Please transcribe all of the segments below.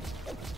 Thank you.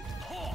Brute Hall!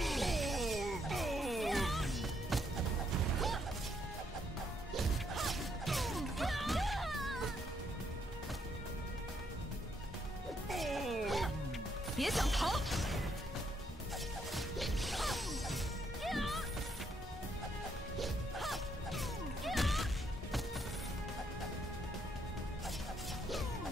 Yeah.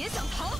别想逃！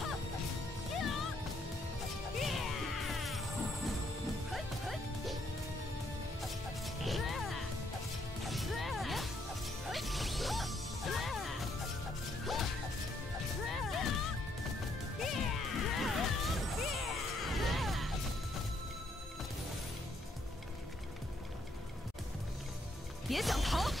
别想逃！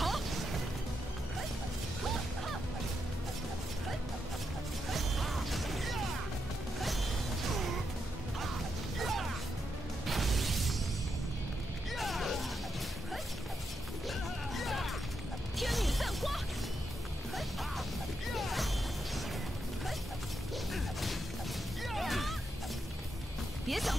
Huh?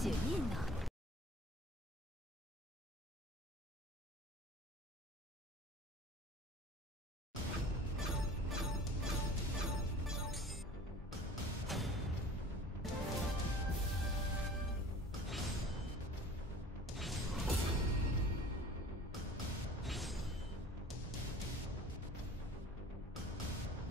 血印呢？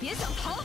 别想逃！